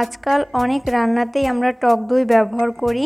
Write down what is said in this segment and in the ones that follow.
আজকাল অনেক রান্নাতেই আমরা টক দই ব্যবহার করি,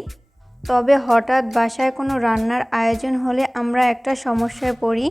তবে হঠাৎ বাসায় কোনো রান্নার আয়োজন হলে আমরা একটা সমস্যায় পড়ি।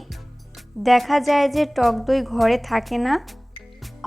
দেখা যায় যে টক দই ঘরে থাকে না,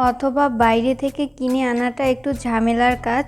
অথবা বাইরে থেকে কিনে আনাটা একটু ঝামেলার কাজ।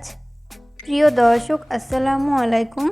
প্রিয় দর্শক, আসসালামু আলাইকুম।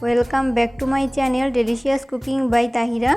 Welcome back to my channel delicious cooking by Tahira.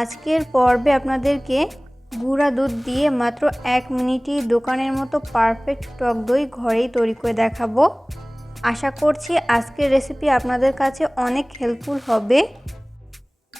আজকের পর্বে আপনাদেরকে গুঁড়া দুধ দিয়ে মাত্র এক মিনিটই দোকানের মতো পারফেক্ট টক দই ঘরেই তৈরি করে দেখাবো। আশা করছি আজকের রেসিপি আপনাদের কাছে অনেক হেল্পফুল হবে।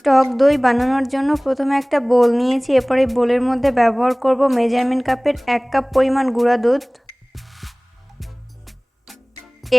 টক দই বানানোর জন্য প্রথমে একটা বোল নিয়েছি, এরপরে বোলের মধ্যে ব্যবহার করব মেজারমেন্ট কাপের এক কাপ পরিমাণ গুঁড়া দুধ।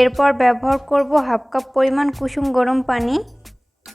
এরপর ব্যবহার করব হাফ কাপ পরিমাণ কুসুম গরম পানি।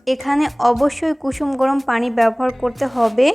এখানে অবশ্যই কুসুম গরম পানি ব্যবহার করতে হবে।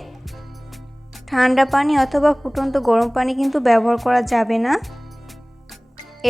ঠান্ডা পানি অথবা ফুটন্ত গরম পানি কিন্তু ব্যবহার করা যাবে না।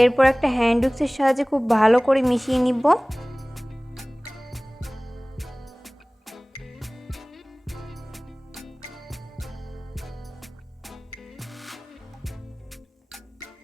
এরপর একটা হ্যান্ড উইক্সের সাহায্যে খুব ভালো করে মিশিয়ে নিব।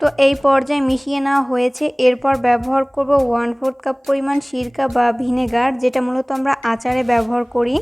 তো এই পর্যায়ে মিশিয়ে নেওয়া হয়েছে। এরপর ব্যবহার করব ওয়ান ফোর্থ কাপ পরিমাণ সিরকা বা ভিনেগার, যেটা মূলত আমরা আচারে ব্যবহার করি।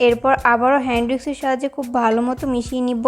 এরপর আবারও হ্যান্ড উইক্সের সাহায্যে খুব ভালো মতো মিশিয়ে নিব।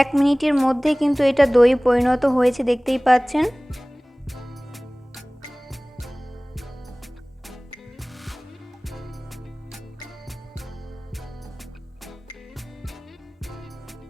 এক মিনিটের মধ্যে কিন্তু এটা দই পরিণত হয়েছে, দেখতেই পাচ্ছেন।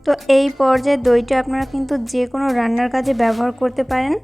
তো এই পর্যায়ে দইটা আপনারা কিন্তু যে কোনো রান্নার কাজে ব্যবহার করতে পারেন।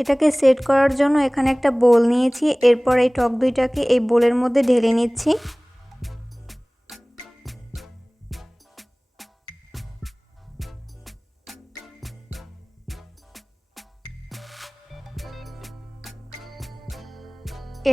এটাকে সেট করার জন্য এখানে একটা বোল নিয়েছি, এরপর এই টক দইটাকে এই বোলের মধ্যে ঢেলে নিচ্ছি।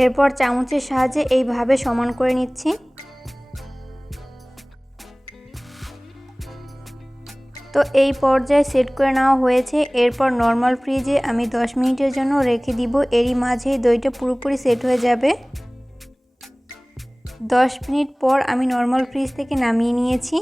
এরপর চামচের সাহায্যে এইভাবে সমান করে নিচ্ছি। তো এই পর্যায়ে সেট করে নেওয়া হয়েছে। এরপর নর্মাল ফ্রিজে আমি 10 মিনিটের জন্য রেখে দিব। এরই মাঝে দইটা পুরোপুরি সেট হয়ে যাবে। 10 মিনিট পর আমি নর্মাল ফ্রিজ থেকে নামিয়ে নিয়েছি।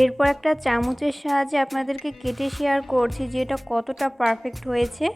এরপর একটা চামচের সাহায্যে আপনাদেরকে কেটে শেয়ার করছি যে এটা কতটা পারফেক্ট হয়েছে।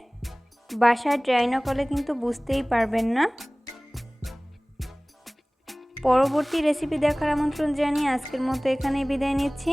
বাসায় ট্রাই না করলে কিন্তু বুঝতেই পারবেন না। পরবর্তী রেসিপি দেখার আমন্ত্রণ জানিয়ে আজকের মতো এখানেই বিদায় নিচ্ছি।